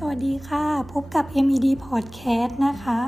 สวัสดีค่ะ พบกับ MED Podcast นะคะ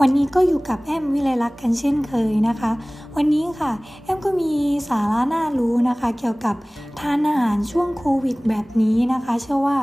วันนี้ก็อยู่กับแอมวิไลลักษ์กันเช่นเคยนะคะ วันนี้ค่ะ แอมก็มีสาระน่ารู้นะคะ เกี่ยวกับทานอาหารช่วงโควิดแบบนี้นะคะ เชื่อว่า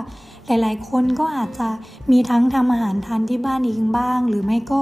หลายๆ คนก็อาจจะมีทั้งทำอาหารทานที่บ้านเองบ้าง หรือไม่ก็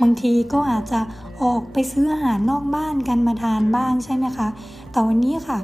บางทีก็อาจจะออกไปซื้ออาหารนอกบ้านกันมาทานบ้างใช่ไหมคะแต่วันนี้ค่ะ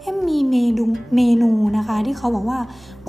แอมมีเมนูเมนูนะคะ ที่เขาบอกว่า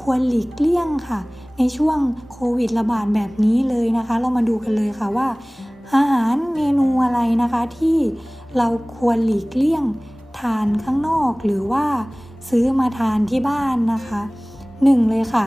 ควรหลีกเลี่ยงค่ะ ในช่วงโควิดระบาดแบบนี้เลยนะคะ เรามาดูกันเลยค่ะว่า อาหารเมนูอะไรนะคะที่เราควรหลีกเลี่ยงทานข้างนอกหรือว่าซื้อมาทานที่บ้านนะคะหนึ่งเลยค่ะ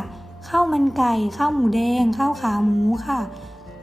ข้าวมันไก่ข้าวหมูแดงข้าวขาหมูค่ะ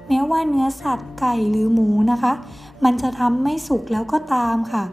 แม้ว่าเนื้อสัตว์ไก่หรือหมูนะคะ มันจะทำไม่สุกแล้วก็ตามค่ะ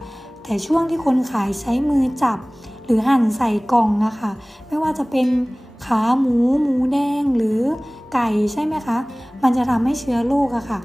แต่ช่วงที่คนขายใช้มือจับ หรือหั่นใส่กล่องนะคะ ไม่ว่าจะเป็น ขาหมูหมูแดงหรือไก่ใช่ไหมคะ มันจะทำให้เชื้อโรคอะค่ะ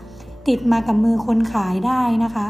ติดมากับมือคนขายได้นะคะ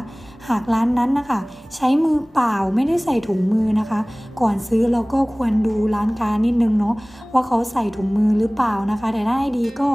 หากร้านนั้นนะคะ ใช้มือเปล่าไม่ได้ใส่ถุงมือนะคะ ก่อนซื้อเราก็ควรดูร้านค้านิดนึงเนาะว่าเขาใส่ถุงมือหรือเปล่านะคะ แต่ถ้าดีก็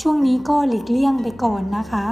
ช่วงนี้ก็หลีกเลี่ยงไปก่อนนะคะ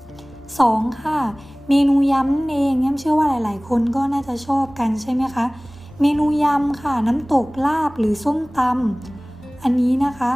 2. ค่ะ เมนูยำเองย่ำเชื่อว่าหลาย ๆ คนก็น่าจะชอบกันใช่ไหมคะ เมนูยำค่ะ น้ำตกลาบหรือส้มตำอันนี้นะคะ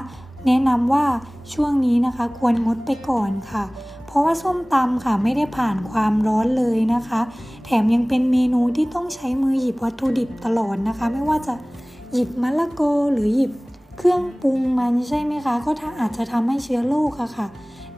แนะนำว่าช่วงนี้นะคะ ควรงดไปก่อนค่ะ เพราะว่าส้มตำค่ะไม่ได้ผ่านความร้อนเลยนะคะ แถมยังเป็นเมนูที่ต้องใช้มือหยิบวัตถุดิบตลอดนะคะ ไม่ว่าจะหยิบมะละกอหรือหยิบ เครื่องปรุงมันใช่ไหมคะ ก็ถ้าอาจจะทำให้เชื้อโรคอะค่ะ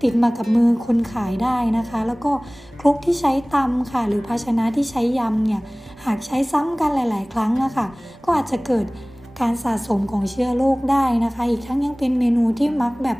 ติดมากับมือคนขายได้นะคะ แล้วก็ครกที่ใช้ตำค่ะ หรือภาชนะที่ใช้ยำเนี่ย หากใช้ซ้ำกันหลาย ๆ ครั้งนะคะ ก็อาจจะเกิดการสะสมของเชื้อโรคได้นะคะ อีกทั้งยังเป็นเมนูที่มักแบบ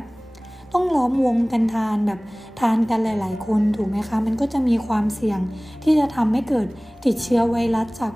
ต้องล้อมวงกันทานแบบทานกันหลาย ๆ คนถูกไหมคะ มันก็จะมีความเสี่ยงที่จะทำให้เกิดติดเชื้อไวรัสจาก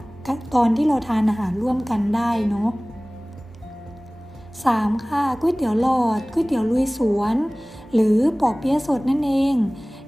ตอนที่เราทานอาหารร่วมกันได้เนาะ 3. ค่ะก๋วยเตี๋ยวหลอดก๋วยเตี๋ยวลุยสวน หรือปอเปี๊ยะสดนั่นเอง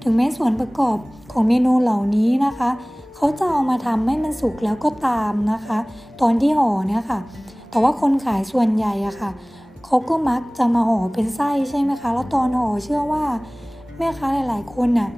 ถึงแม้ส่วนประกอบของเมนูเหล่านี้นะคะ เขาจะเอามาทำให้มันสุกแล้วก็ตามนะคะ ตอนที่ห่อเนี่ยค่ะ แต่ว่าคนขายส่วนใหญ่อะค่ะเขาก็มักจะมาห่อเป็นไส้ใช่ไหมคะ แล้วตอนห่อเชื่อว่าแม่ค้าหลาย ๆ คนน่ะ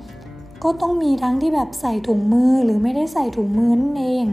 ก็ต้องมีทั้งที่แบบใส่ถุงมือหรือไม่ได้ใส่ถุงมือนั่นเอง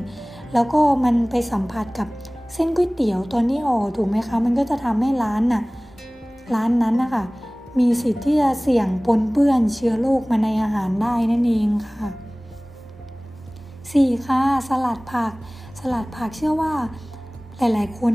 แล้วก็มันไปสัมผัสกับ เส้นก๋วยเตี๋ยวตอนที่ห่อถูกไหมคะ มันก็จะทำให้ร้านน่ะร้านนั้นนะคะมีสิทธิ์ที่จะเสี่ยงปนเปื้อนเชื้อโรคมาในอาหารได้นั่นเองค่ะ 4. ค่ะสลัดผัก สลัดผักเชื่อว่า หลาย ๆ คน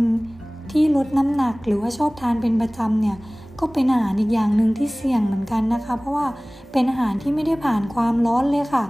ที่ลดน้ำหนักหรือว่าชอบทานเป็นประจำเนี่ยก็เป็นอาหารอีกอย่างหนึ่งที่เสี่ยงเหมือนกันนะคะ เพราะว่าเป็นอาหารที่ไม่ได้ผ่านความร้อนเลยค่ะ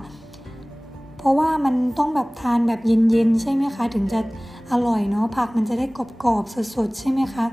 เพราะว่ามันต้องแบบทานแบบเย็นๆใช่ไหมคะ ถึงจะอร่อยเนาะผักมันจะได้กรอบๆสดๆใช่ไหมคะ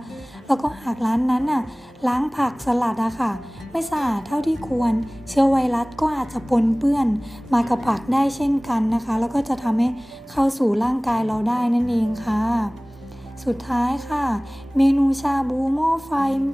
แล้วก็หากร้านนั้นน่ะล้างผักสลัดอะค่ะ ไม่สะอาดเท่าที่ควร เชื้อไวรัสก็อาจจะปนเปื้อนมากับผักได้เช่นกันนะคะ แล้วก็จะทำให้เข้าสู่ร่างกายเราได้นั่นเองค่ะสุดท้ายค่ะ เมนูชาบูหม้อไฟ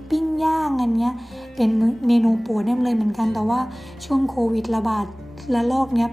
ปิ้งย่างอันเนี้ยเป็นเมนูโปรดแอมเลยเหมือนกันแต่ว่าช่วงโควิดระบาดและโรคเนี้ย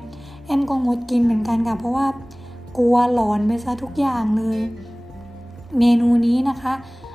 แอมก็งดกินเหมือนกันค่ะ เพราะว่ากลัวหลอนไปซะทุกอย่างเลย เมนูนี้นะคะ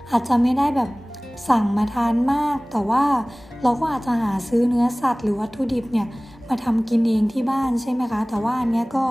อาจจะไม่ได้แบบสั่งมาทานมาก แต่ว่าเราก็อาจจะหาซื้อเนื้อสัตว์หรือวัตถุดิบเนี่ยมาทำกินเองที่บ้านใช่ไหมคะ แต่ว่าอันนี้ก็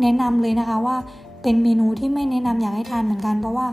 แนะนำเลยนะคะว่า เป็นเมนูที่ไม่แนะนำอยากให้ทานเหมือนกัน เพราะว่า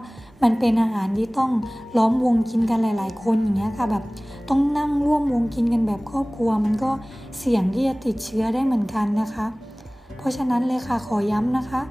มันเป็นอาหารที่ต้องล้อมวงกินกันหลาย ๆ คนอย่างเงี้ยค่ะแบบต้องนั่งร่วมวงกินกันแบบครอบครัว มันก็เสี่ยงที่จะติดเชื้อได้เหมือนกันนะคะ เพราะฉะนั้นเลยค่ะขอย้ำนะคะ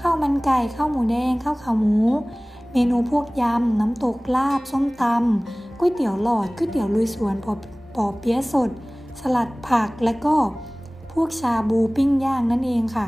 ข้าวมันไก่ข้าวหมูแดงข้าวขาหมู เมนูพวกยำน้ำตกลาบส้มตำก๋วยเตี๋ยวหลอดก๋วยเตี๋ยวลุยสวนปอปอเปี๊ยะสด สลัดผักและก็พวกชาบูปิ้งย่างนั่นเองค่ะ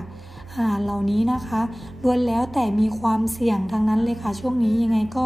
อาหารเหล่านี้นะคะล้วนแล้วแต่มีความเสี่ยงทั้งนั้นเลยค่ะ ช่วงนี้ยังไงก็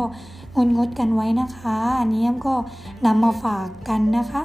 งดงดกันไว้นะคะ อันนี้ก็นำมาฝากกันนะคะ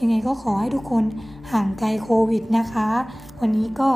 ยังไงก็ขอให้ทุกคนห่างไกลโควิดนะคะ วันนี้ก็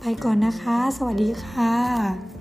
ไปก่อนนะคะ สวัสดีค่ะ